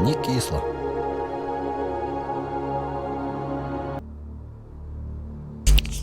не кисло. —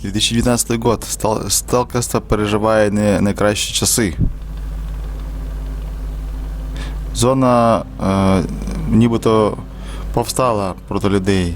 2019 год. Стал- Сталкерство переживає не найкращі часи. Зона е, нібито повстала проти людей.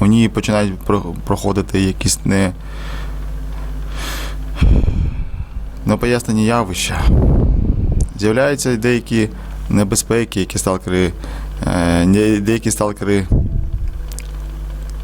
У ній починають про- проходити якісь не. непояснені явища. З'являються деякі небезпеки, які сталкери. Е, деякі сталкери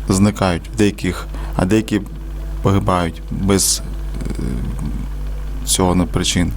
зникають, деяких, а деякі погибають без е, цього причин.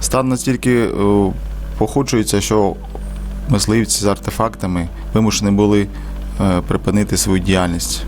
Стан настільки е, похудшується, що мисливці з артефактами вимушені були припинити свою діяльність.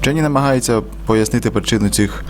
Вчені намагаються пояснити причину цих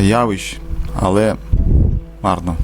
явищ, але марно.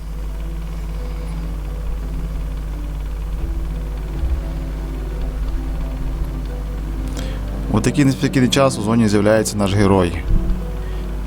У такий неспокійний час у зоні з'являється наш герой.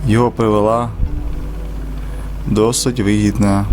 Його привела досить вигідна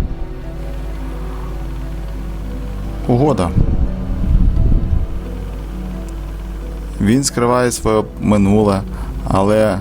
угода. Він скриває своє минуле, але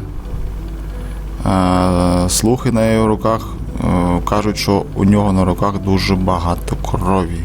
е, слухи на його руках е, кажуть, що у нього на руках дуже багато крові.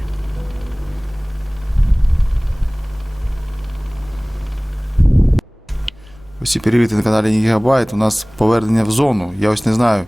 Усі перевірки на каналі Гігабайт. У нас повернення в зону. Я ось не знаю,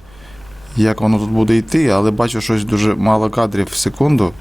як воно тут буде йти, але бачу щось дуже мало кадрів в секунду.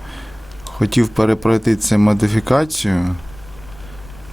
Хотів перепройти цю модифікацію.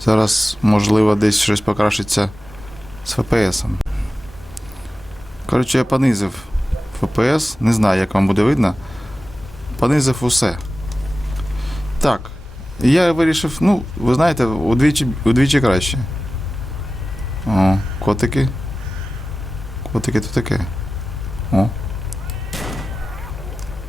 Зараз, можливо, десь щось покращиться з FPS. Коротше, я понизив FPS. Не знаю, як вам буде видно. Понизив усе. Так. Я вирішив, ну, ви знаєте, удвічі, удвічі краще. О, котики. Котики то таке. О.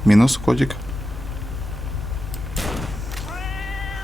Мінус котик.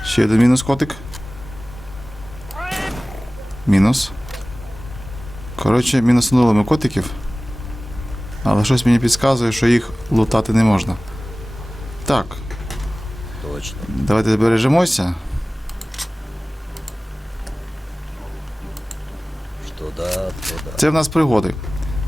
Ще один мінус котик. Мінус. Коротше, мінуснули ми котиків. Але щось мені підказує, що їх лутати не можна. Так, Точно. давайте збережемося. Что да, то да. Це в нас пригоди.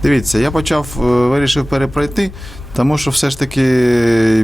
Дивіться, я почав, е, вирішив перепройти, тому що все ж таки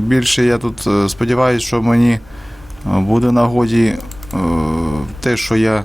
більше я тут е, сподіваюся, що мені е, буде нагоді те, що я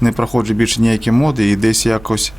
не проходжу більше ніякі моди і десь якось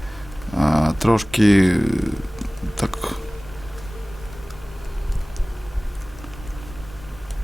трошки так.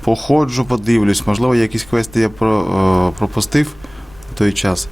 Походжу, подивлюсь, можливо, якісь квести я про, пропустив в той час.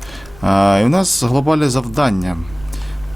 І у нас глобальне завдання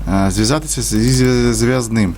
е, зв'язатися зі зв'язним.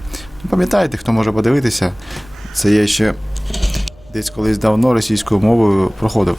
Пам'ятаєте, хто може подивитися? Це я ще десь колись давно російською мовою проходив.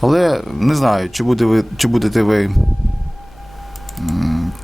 Але не знаю, чи, буде ви, чи будете ви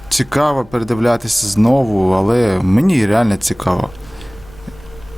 цікаво передивлятися знову, але мені реально цікаво.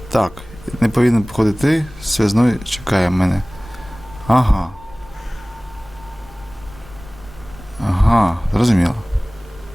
Так, не повинен походити, зв'язной чекає мене. Ага. Ага, зрозуміло.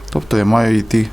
Тобто я маю йти.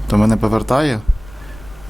Тобто мене повертає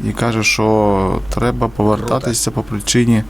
і каже, що треба повертатися по причині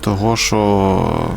того, що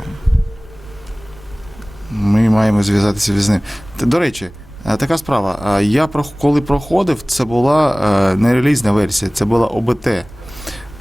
ми маємо зв'язатися з ним. До речі, е, така справа. е, Я коли проходив, це була е, не релізна версія, це була ОБТ.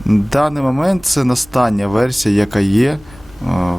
На даний момент це остання версія, яка є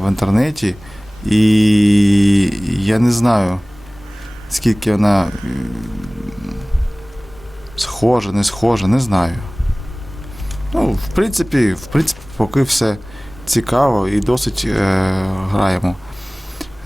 в інтернеті. І я не знаю, скільки вона е, схожа, не схожа, не знаю. Ну, в принципі, в принципі, поки все цікаво і досить е, граємо.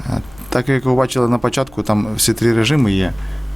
Е, Так як ви бачили на початку, там всі три режими є.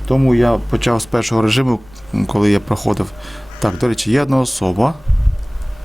Тому я почав з першого режиму, коли я проходив. Так, до речі, є одна особа.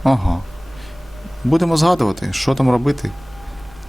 Ага. Будемо згадувати, що там робити.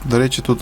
До речі, тут.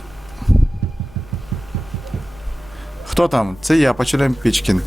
Хто там? Це я, Почерем Пічкін.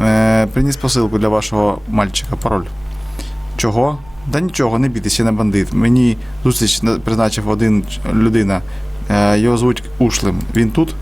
Е, приніс посилку для вашого мальчика. Пароль. Чого? Да нічого, не бійтеся, не бандит. Мені зустріч призначив один людина. Е, його звуть Ушлим. Він тут?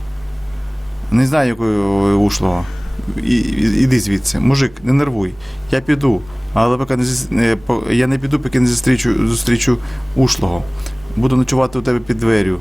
Не знаю, якої ушлого. І, іди звідси. Мужик, не нервуй. Я піду. Але поки не зіс- я не піду, поки не зустрічу, зустрічу ушлого. Буду ночувати у тебе під дверю.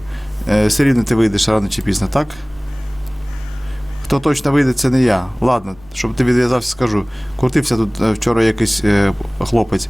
Е, все рівно ти вийдеш рано чи пізно, так? Хто точно вийде, це не я. Ладно, щоб ти відв'язався, скажу. Крутився тут е, вчора якийсь е, хлопець.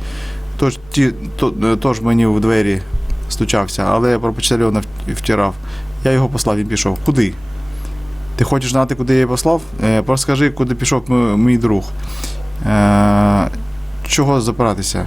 Тож, ті, то, е, тож мені в двері стучався, але я про почтальона втирав. Я його послав, він пішов. Куди? Ти хочеш знати, куди я його послав? Е, просто скажи, куди пішов мій друг. Е, чого запиратися?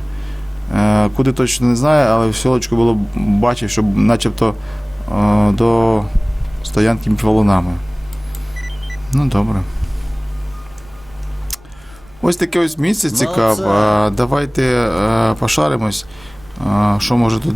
Е, куди точно не знаю, але в селочку було бачив, що начебто е, до стоянки між валунами. Ну, добре. Ось таке ось місце цікаве. Е, Давайте е, пошаримось. Е, Що може тут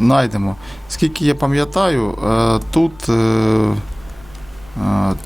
знайдемо? Скільки я пам'ятаю, е, тут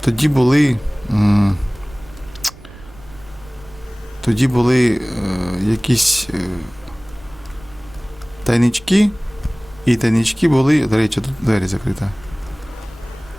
тоді були. Тоді були якісь тайнички, і тайнички були. До речі, тут двері закриті.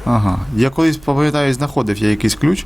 Ага. Я колись пам'ятаю, знаходив я якийсь ключ,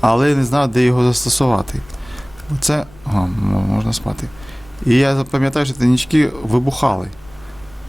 але не знав, де його застосувати. Оце. Ага, можна спати. І я запам'ятаю, що тайнички вибухали.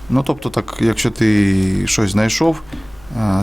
Ну, тобто, так, якщо ти щось знайшов,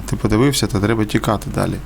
ти подивився, то треба тікати далі.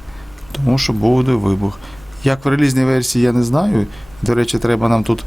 Тому що буде вибух. Як в релізній версії я не знаю. До речі, треба нам тут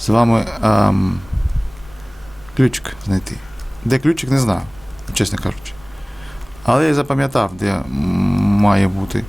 з вами ем, ключик знайти. Де ключик, не знаю, чесно кажучи. Але я запам'ятав, де має бути.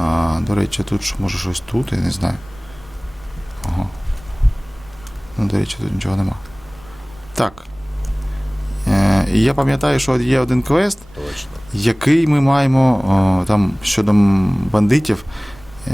А, до речі, тут може щось тут, я не знаю. Ага. Ну, до речі, тут нічого нема. Так. Е, я пам'ятаю, що є один квест, Точно. який ми маємо о, там щодо бандитів.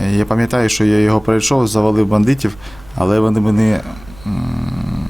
Е, Я пам'ятаю, що я його пройшов, завалив бандитів, але вони мене м,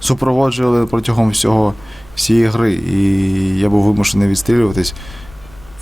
супроводжували протягом всього всієї гри. І я був вимушений відстрілюватись.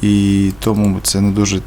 І тому це не дуже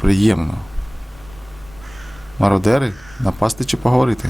приємно. Мародери, напасти чи поговорити?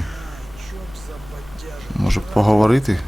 Може поговорити?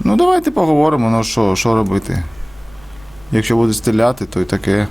Ну, давайте поговоримо, ну що, що робити? Якщо будуть стріляти, то й таке.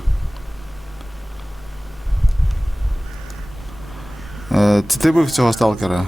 Е, Це ти бив цього сталкера?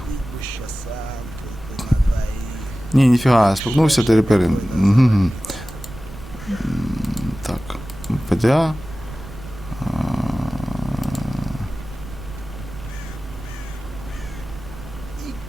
Ні, ніфіга, я спокнувся. Угу. Так. ПДА.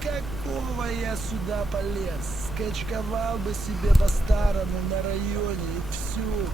Какого я сюда полез? Скачковал бы себе по-старому на районе и все.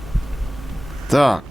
Так.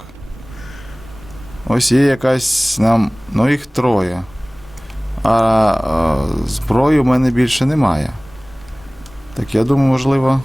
Ось є якась нам. Ну їх троє. А, а зброї у мене більше немає. Так я думаю, можливо,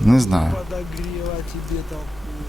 не знаю.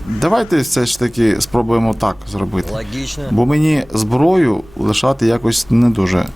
Давайте все ж таки спробуємо так зробити. Логично. Бо мені зброю лишати якось не дуже.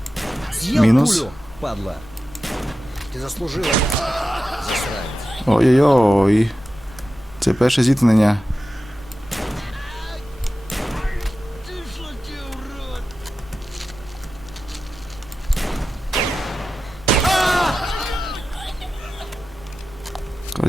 Падла. Ты заслужила. Ой-ой-ой. Це перше зіткнення.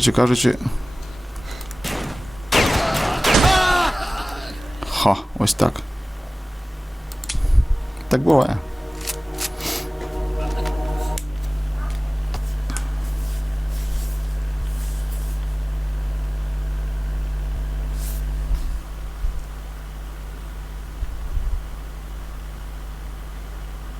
Коротше кажучи. Ха, ось так. Так буває.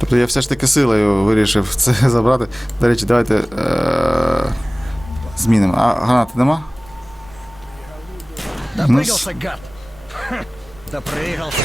Тобто я все ж таки силою вирішив це забрати. До речі, давайте е- змінимо. А гранати нема? Допрыгался, гад. Ха, Допрыгался.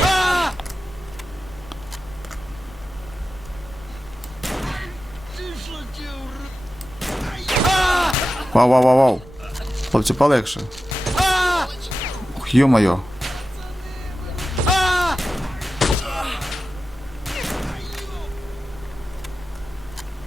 Ты что, ты урод? Вау, вау, вау, вау. Хлопці, полегше. Ух, Йо-моє.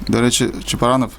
До речі, чи поранив?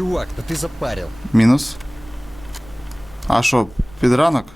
Чувак, да ты запарил. Минус. А что, пидранок?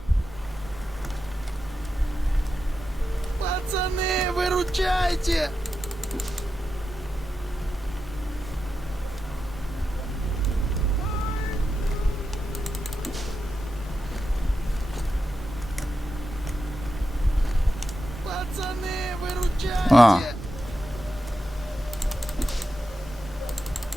Пацаны, выручайте! Пацаны, выручайте! А.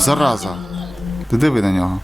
Зараза. Ти диви на нього.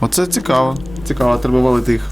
Оце цікаво. Цікаво, треба валити їх.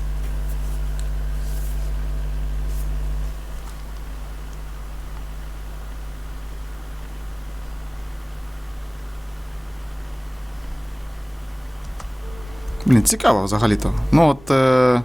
Блін, цікаво взагалі-то. Ну от. Е...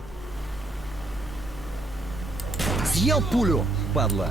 Съел пулю, падла.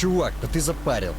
Чувак, да ты запарил.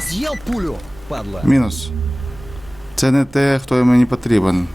Съел пулю, падла. Мінус. Це не те, хто мені потрібен.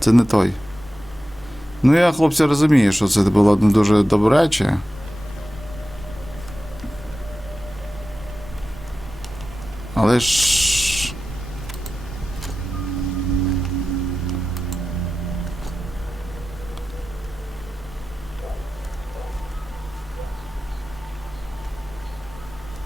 Це не той. Ну, я, хлопці, розумію, що це було не дуже добряче. Але ж.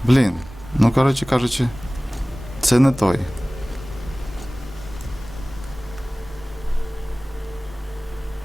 Блін, ну коротше кажучи, це не той.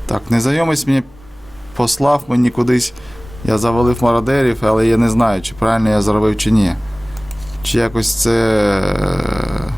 Так, незнайомець мені послав мені кудись. Я завалив мародерів, але я не знаю, чи правильно я зробив чи ні. Чи якось це. е,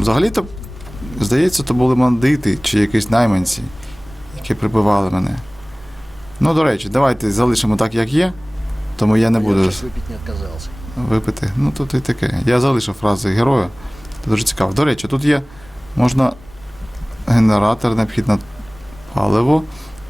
Взагалі-то, здається, то були бандити чи якісь найманці, які прибивали мене. Ну, до речі, давайте залишимо так, як є. Тому я не буду випити. Ну тут і таке. Я залишив фрази героя. Це дуже цікаво. До речі, тут є можна генератор, необхідне паливо.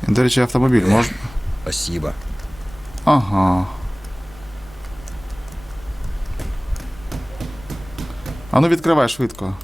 І, до речі, автомобіль можна. Спасибо. Ага. А ну відкривай швидко.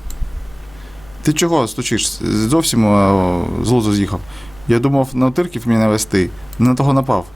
Ти чого стучиш? Зовсім е, з лузу з'їхав. Я думав на тирків мене вести, не на того напав.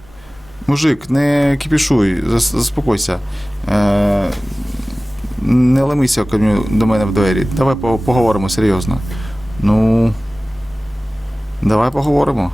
Мужик, не кипішуй, заспокойся. Е, не ломися коню до мене в двері. Давай поговоримо серйозно. Ну. Давай поговоримо.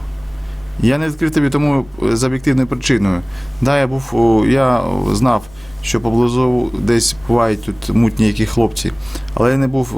Я не відкрив тобі тому е, з об'єктивною причиною. Да, я був, я знав, що поблизу десь бувають тут мутні які хлопці, але я не був.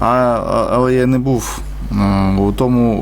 А- але я не був е, у тому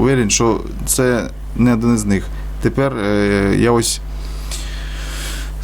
уверен, що це не один із них. Тепер е, я ось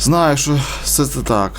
знаю, що все це так.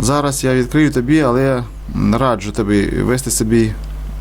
Зараз я відкрию тобі, але раджу тобі вести собі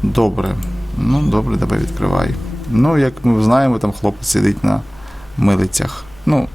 добре. Ну, добре, давай відкривай. Ну, як ми знаємо, там хлопець сидить на милицях. Ну,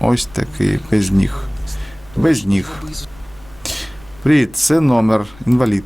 ось такий, без ніг. Без ніг. Привіт, це номер, інвалід.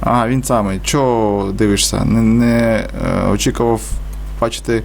А, він самий. Чого дивишся? Не, не е, очікував бачити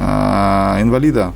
е, інваліда?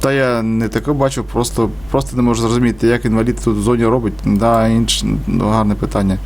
Та я не таке бачу, просто, просто не можу зрозуміти, як інвалід тут в зоні робить. Да, інш, ну, гарне питання.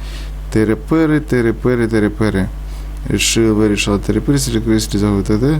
Терепири, терепири, терепири. Рішили, вирішили терепири, терепири, заготити.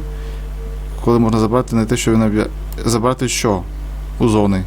Коли можна забрати не те, що він об'я... Забрати що? У зони.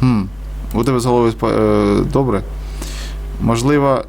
Хм. У тебе з голови спа- е, добре. Можливо,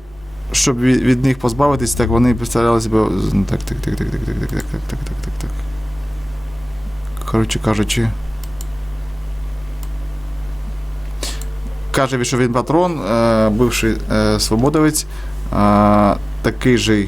щоб від, них позбавитись, так вони представляли ну, Так, так, так, так, так, так, так, так, так, так, так, так. Коротше кажучи. Каже, що він патрон, е, бивший е, свободовець, е, такий же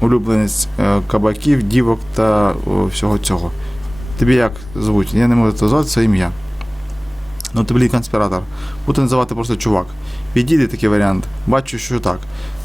улюбленець е, кабаків, дівок та всього цього. Тобі як звуть? Я не можу це звати це ім'я. Ну, ти блін конспіратор. Буду називати просто чувак. Підійде такий варіант. Бачу, що так.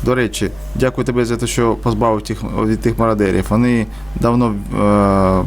До речі, дякую тобі за те, що позбавив тих, від тих мародерів. Вони давно е,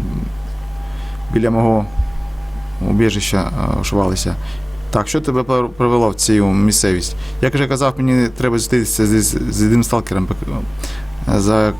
біля мого убіжища е. Так, що тебе привело в цю місцевість? Як вже казав, мені треба зустрітися з, з, з одним сталкером за е,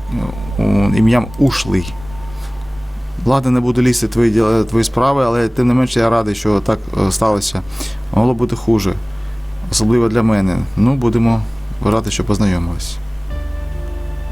ім'ям Ушлий. Ладно, не буде лізти твої, твої справи, але тим не менше я радий, що так е, сталося. Могло бути хуже. Особливо для мене. Ну, будемо вважати, що познайомились.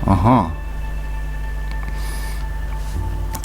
Ага.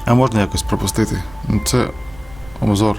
А можна якось пропустити? Ну, Це обзор.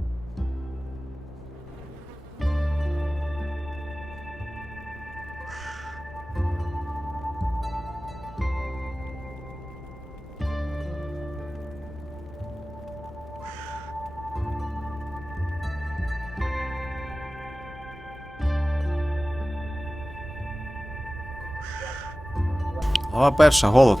Глава перша, голод.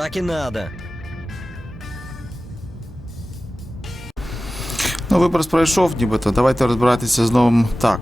Так и надо. Ну, вибор пройшов, нібито. Давайте розбиратися з новим так.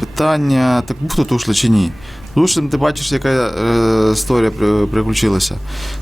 Питання. Так був тут ушли чи ні? Лушин, ти бачиш, яка е, історія приключилася.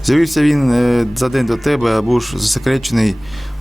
З'явився він е, за день до тебе, був засекречений.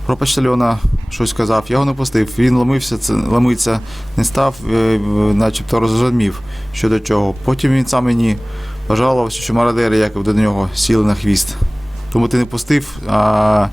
Про почтальона щось казав, я його не пустив. Він ломився, це, ламиться не став, е, начебто розумів щодо чого. Потім він сам мені пожалувався, що мародери якось до нього сіли на хвіст. Тому ти не пустив, а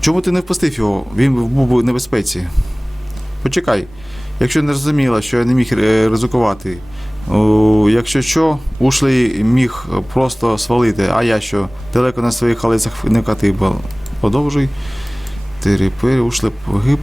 Чому ти не впустив його? Він був би в небезпеці. Почекай. Якщо не зрозуміло, що я не міг е, ризикувати. Якщо що, ушлий міг просто свалити, а я що, далеко на своїх халицях не катив. Продовжуй. Тирипири, ушлий погиб.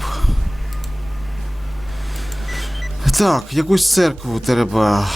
Так, якусь церкву треба.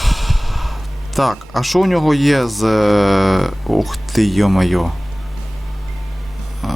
Так, а що у нього є з. е, Ух ти, йо-майо. А,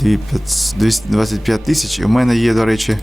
2500 225 тисяч. І в мене є, до речі.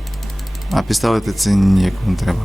А пістолети це нікому не треба.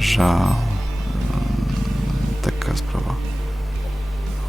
Жал. Така справа.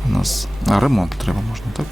У нас. А, ремонт треба можна, так?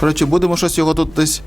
Коротше, будемо щось його тут десь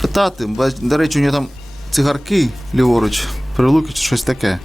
питати. До речі, у нього там цигарки ліворуч, прилуки чи щось таке.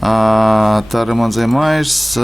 А, та ремонт займаєшся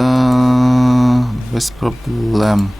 без проблем.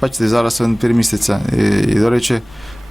Бачите, зараз він переміститься. І, і до речі,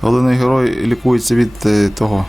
головний герой лікується від е, того.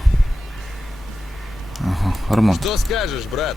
Ага, ремонт. Что скажешь, брат?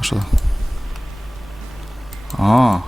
А що? А.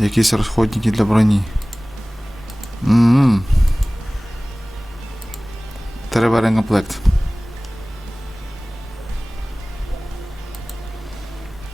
Якісь розходники для броні. Ммм. Треба ремкомплект.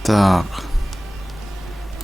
Так.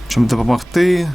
Чим допомогти?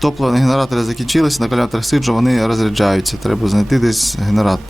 Топливні генератори закінчилися, на акумуляторах сиджу, вони розряджаються. Треба знайти десь генератор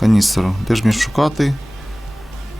каністру. Де ж між шукати?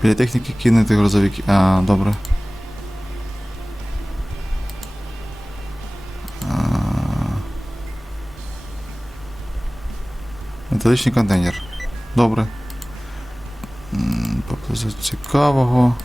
Біля техніки кинути грузовики. А, добре. Металічний контейнер. Добре. Поблизу цікавого.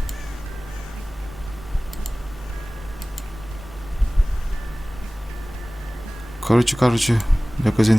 Коротше кажучи, дякую за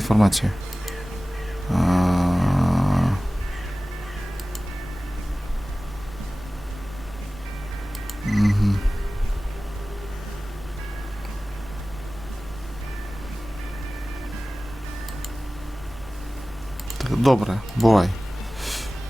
бувай.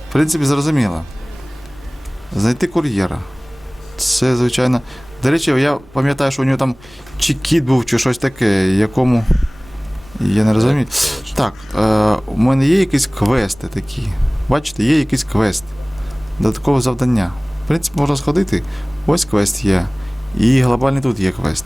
В принципі, зрозуміло. Знайти кур'єра. Це, звичайно. До речі, я пам'ятаю, що у нього там чи кіт був, чи щось таке, якому. Я не розумію. Так, е, у мене є якісь квести такі. Бачите, є якийсь квест. Додаткове завдання. В принципі, можна сходити. Ось квест є. І глобальний тут є квест.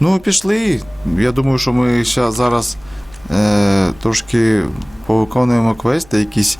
Ну, пішли. Я думаю, що ми зараз е, трошки повиконуємо квести якісь.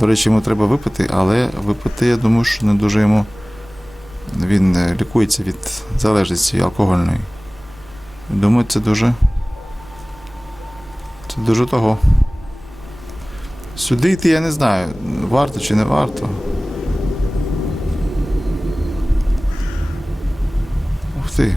До речі, йому треба випити, але випити, я думаю, що не дуже йому Він е, лікується від залежності алкогольної. Думаю, це дуже. Це дуже того. Сюди йти я не знаю, варто чи не варто. Ух ти.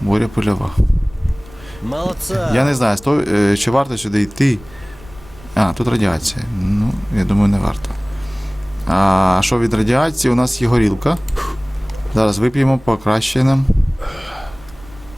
Море польова. Молодца. Я не знаю, сто, е, чи варто сюди йти. А, тут радіація. Ну, я думаю, не варто. А що від радіації? У нас є горілка. Зараз вип'ємо, покраще нам.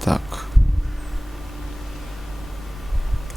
Так.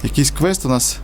Якийсь квест у нас.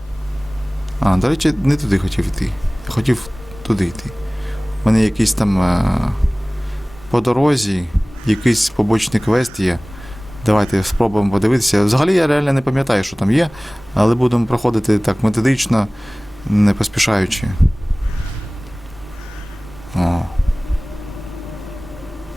А, до речі, не туди хотів йти. Я хотів туди йти. У мене якийсь там е, по дорозі, якийсь побочний квест є. Давайте спробуємо подивитися. Взагалі я реально не пам'ятаю, що там є, але будемо проходити так методично, не поспішаючи. О.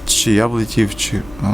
Чи я влетів, чи. О.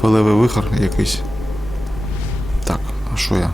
Пилевий вихор якийсь. Так, а що я?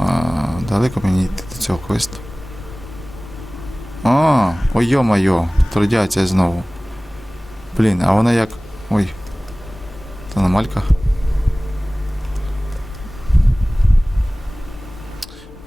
А, далеко мені йти до цього квесту. А, ой йо-майо, тут радіація знову. Блін, а вона як. Ой. Та аномалька.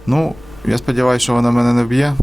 Ну, я сподіваюся, що вона мене не вб'є.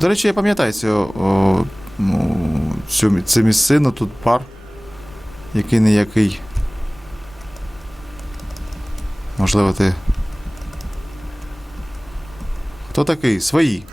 До речі, я пам'ятаю цю, о, ну, цю, цю місцину, тут пар. Який не який. Можливо, ти. Хто такий? Свої.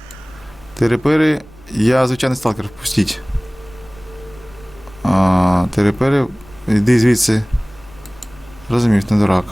Терепири, я звичайний сталкер, впустіть. А, терепери, йди звідси. Розумів, не дурак.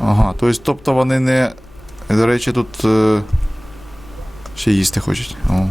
Ага, тобто, тобто вони не. До речі, тут. Е... Ще їсти хочуть. О.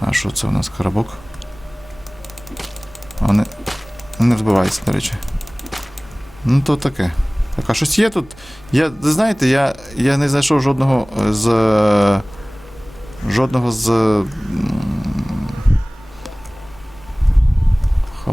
А що це у нас коробок? Вони. Не розбивається, до речі. Ну, то таке. Так, а щось є тут. Я, знаєте, я, я не знайшов жодного з. е, Жодного з.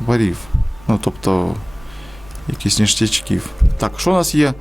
М, Ну, тобто. Якісь ніштячків. Так, що у нас є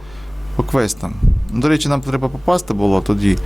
по квестам? Ну, До речі, нам треба попасти було тоді.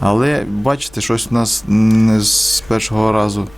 Але бачите, щось у нас не з першого разу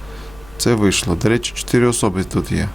це вийшло. До речі, чотири особи тут є.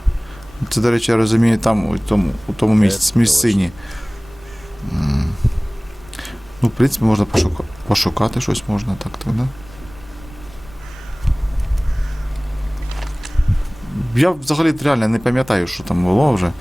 Це, до речі, я розумію, там у тому, у тому місць, місцині. Ну, в принципі, можна пошука... пошукати щось можна так, так, да? Я взагалі реально не пам'ятаю, що там було вже.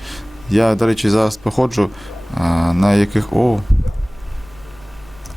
Я, до речі, зараз походжу а, на яких. О!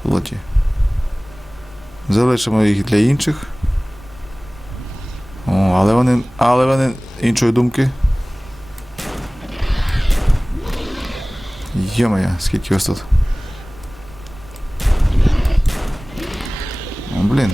Лоті. Залишимо їх для інших. О, але вони. Але вони іншої думки. Йо-моє, скільки вас тут? О, блін.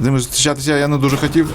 З зустрічатися я не дуже хотів.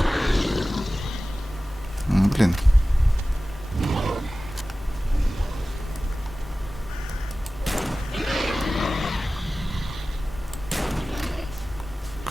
М, Блін.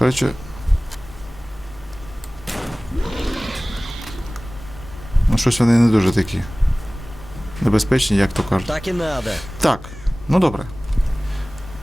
Коротше. Ну, щось вони не дуже такі. Небезпечні, як то кажуть. Так и надо. Так, ну добре.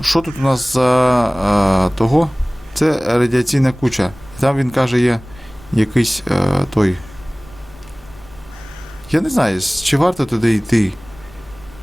Що тут у нас за е, того? Це радіаційна куча. Там він каже, є якийсь е, той. Я не знаю, чи варто туди йти,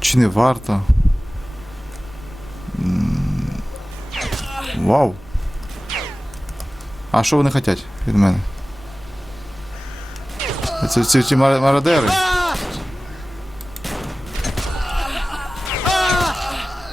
чи не варто. Вау. А що вони хочуть від мене? Це ці, ці мародери.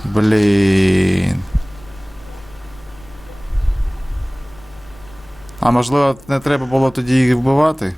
Блін. А можливо, не треба було тоді їх вбивати?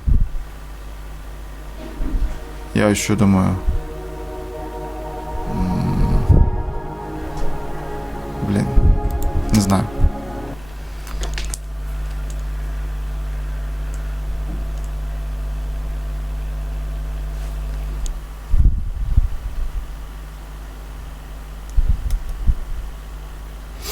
Я що думаю.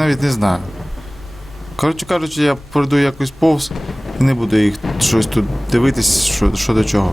Навіть не знаю. Коротше кажучи, я пройду якось повз і не буду їх щось тут дивитись, що, що до чого.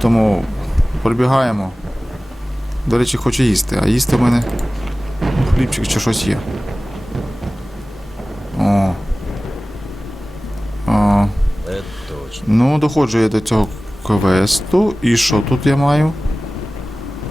Тому пробігаємо. До речі, хочу їсти, а їсти в мене хлібчик чи щось є. О. О. Ну, доходжу я до цього квесту. І що тут я маю?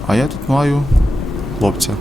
А я тут маю хлопця.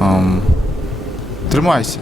Ам. Тримайся.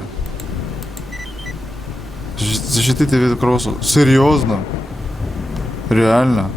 Защитити від кровосу. Серйозно? Реально?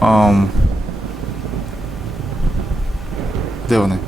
Ам. Де вони?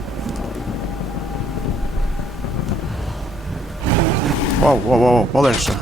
Вау, вау, вау, вау, полегше.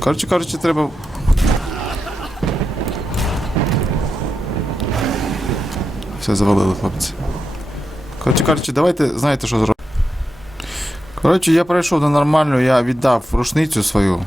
Коротше, коротше, треба. Все, завалили, хлопці. Коротше, коротше, давайте, знаєте, що зробимо. Коротше, я перейшов на нормальну, я віддав рушницю свою.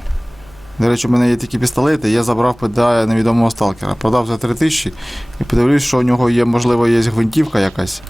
До речі, у мене є такі пістолети, я забрав ПДА невідомого сталкера. Продав за 3000 і подивлюсь, що у нього є, можливо, є гвинтівка якась.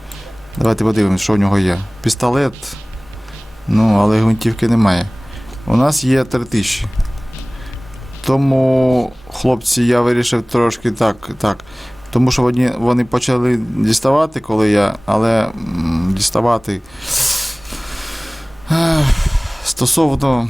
Давайте подивимось, що у нього є. Пістолет. Ну, але гвинтівки немає. У нас є 3000. Тому, хлопці, я вирішив трошки так. так. Тому що вони, вони почали діставати, коли я. Але діставати. Стосовно.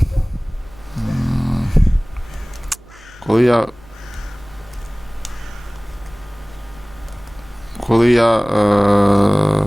Коли я. Коли я. Е,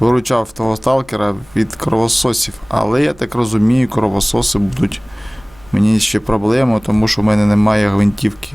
виручав того сталкера від кровососів. Але я так розумію, кровососи будуть мені ще проблемою, тому що в мене немає гвинтівки.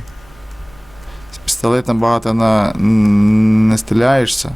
Пістолетом багато на... не стріляєшся,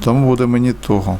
тому буде мені того.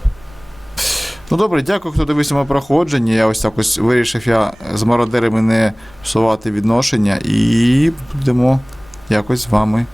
Ну добре, дякую, хто дивився моє проходження. Я ось так вирішив я з мародерами не псувати відношення і будемо якось з вами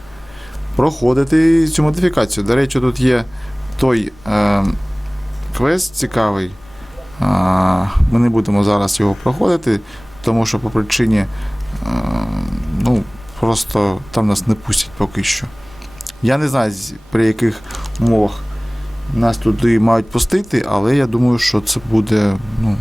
проходити цю модифікацію. До речі, тут є той е, квест цікавий. А, ми не будемо зараз його проходити, тому що по причині е, ну, просто там нас не пустять поки що. Я не знаю, при яких умовах нас туди мають пустити, але я думаю, що це буде. Ну,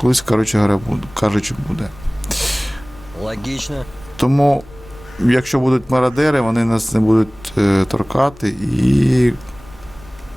колись, коротше кажучи, буде. Логично. Тому, якщо будуть мародери, вони нас не будуть е, торкати і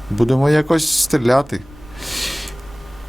будемо якось стріляти.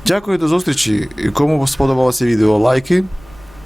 Дякую до зустрічі. Кому сподобалося відео, лайки.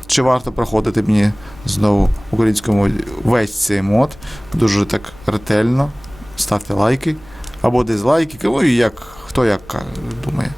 Чи варто проходити мені знову українському весь цей мод? Дуже так ретельно. Ставте лайки або дизлайки, кому і як, хто як думає.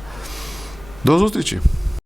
До зустрічі!